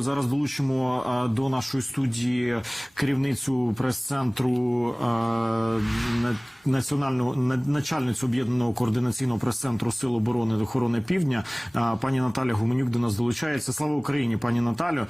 Зараз долучимо е, до нашої студії керівницю прес-центру е, національного на- начальницю об'єднаного координаційного прес-центру Сил оборони та охорони Півдня. Е, Пані Наталя Гуменюк до нас долучається. Слава Україні, пані Наталю.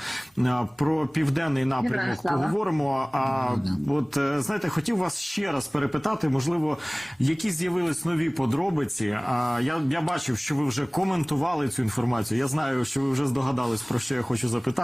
Про південний напрямок поговоримо. А от знаєте, хотів вас ще раз перепитати, можливо, які з'явились нові подробиці. А я, я бачив, що ви вже коментували цю інформацію. Я знаю, що ви вже здогадались про що я хочу запитати.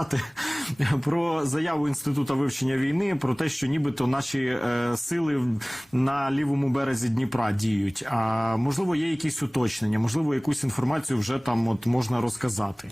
Про заяву інституту вивчення війни, про те, що нібито наші е, сили на лівому березі Дніпра діють. А можливо, є якісь уточнення, можливо, якусь інформацію вже там от можна розказати.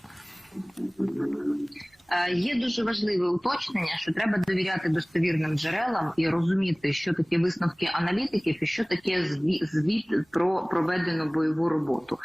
Е, Є дуже важливе уточнення, що треба довіряти достовірним джерелам і розуміти, що таке висновки аналітиків і що таке зві- звіт про проведену бойову роботу.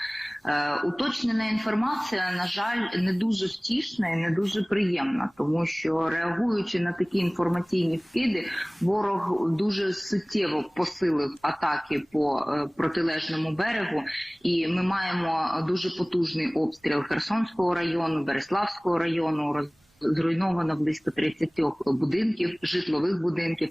Е, Уточнена інформація, на жаль, не дуже втішна і не дуже приємна, тому що реагуючи на такі інформаційні вкиди, ворог дуже суттєво посилив атаки по е, протилежному берегу, і ми маємо дуже потужний обстріл Херсонського району, Береславського району. Зруйновано близько 30 будинків, житлових будинків,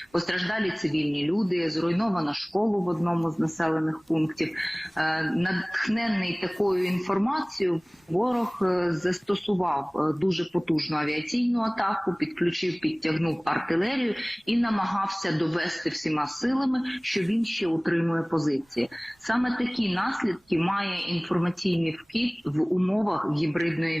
постраждалі цивільні люди, зруйновано школу в одному з населених пунктів. Е, Натхнений такою інформацією, ворог е, застосував е, дуже потужну авіаційну атаку, підключив, підтягнув артилерію і намагався довести всіма силами, що він ще утримує позиції. Саме такі наслідки має інформаційний вкид в умовах гібридної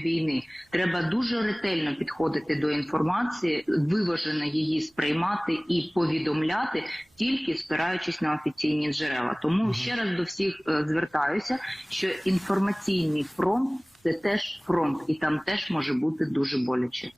війни. Треба дуже ретельно підходити до інформації, виважено її сприймати і повідомляти, тільки спираючись на офіційні джерела. Тому ще раз до всіх е, звертаюся, що інформаційний фронт це теж фронт, і там теж може бути дуже боляче.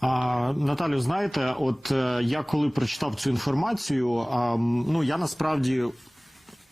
А, Наталю, знаєте, от е, я коли прочитав цю інформацію, а, ну я насправді.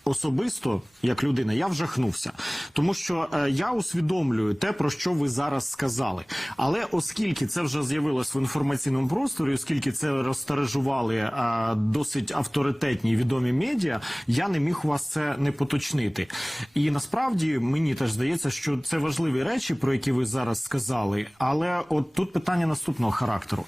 Особисто, як людина, я вжахнувся, тому що е, я усвідомлюю те, про що ви зараз сказали. Але оскільки це вже з'явилось в інформаційному просторі, оскільки це розстережували е, досить авторитетні і відомі медіа, я не міг вас це не поточнити. І насправді мені теж здається, що це важливі речі, про які ви зараз сказали. Але от тут питання наступного характеру.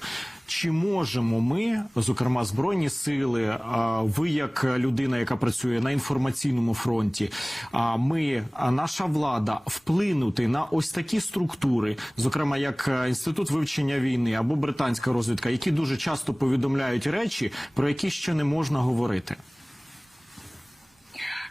Чи можемо ми, зокрема збройні сили, ви як людина, яка працює на інформаційному фронті, а ми, наша влада, вплинути на ось такі структури, зокрема як інститут вивчення війни або британська розвідка, які дуже часто повідомляють речі, про які ще не можна говорити?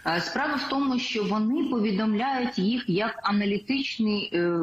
Е, Справа в тому, що вони повідомляють їх як аналітичний е,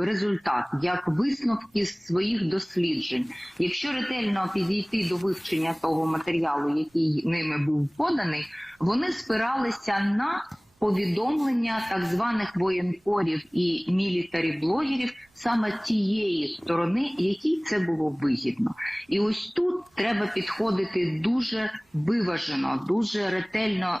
результат, як висновки з своїх досліджень. Якщо ретельно підійти до вивчення того матеріалу, який ними був поданий, вони спиралися на повідомлення так званих воєнкорів і мілітарі-блогерів саме тієї сторони, якій це було вигідно. І ось тут треба підходити дуже виважено, дуже ретельно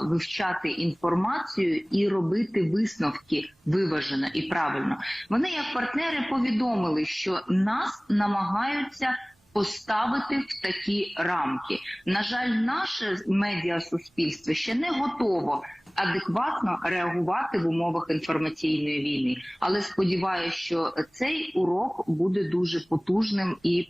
вивчати інформацію і робити висновки виважено і правильно. Вони, як партнери, повідомили, що нас намагаються. Поставити в такі рамки. На жаль, наше медіасуспільство ще не готово адекватно реагувати в умовах інформаційної війни. Але сподіваюся, що цей урок буде дуже потужним і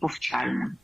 повчальним.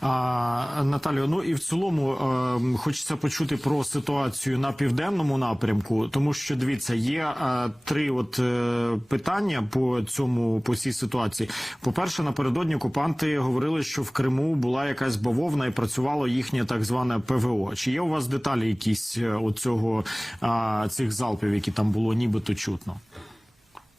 А, Наталію, ну і в цілому е, хочеться почути про ситуацію на південному напрямку, тому що дивіться, є е, три от е, питання по цьому по цій ситуації. По перше, напередодні окупанти говорили, що в Криму була якась бавовна і працювало їхнє так зване ПВО. Чи є у вас деталі якісь е, от цього е, цих залпів, які там було нібито чутно?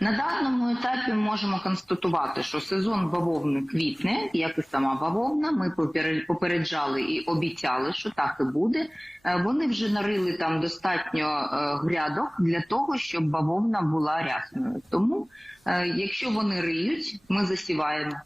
На даному етапі можемо констатувати, що сезон бавовни квітне, як і сама бавовна. Ми попере- попереджали і обіцяли, що так і буде. Е, Вони вже нарили там достатньо е, грядок для того, щоб бавовна була рясною. Тому, е, якщо вони риють, ми засіваємо.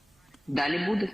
Далі буде.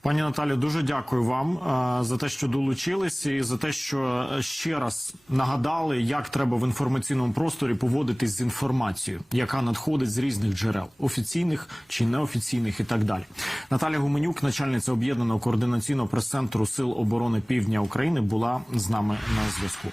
Пані Наталі, дуже дякую вам е, за те, що долучились, і за те, що ще раз нагадали, як треба в інформаційному просторі поводитись з інформацією, яка надходить з різних джерел, офіційних чи неофіційних, і так далі. Наталя Гуменюк, начальниця об'єднаного координаційного прес-центру Сил оборони Півдня України, була з нами на зв'язку.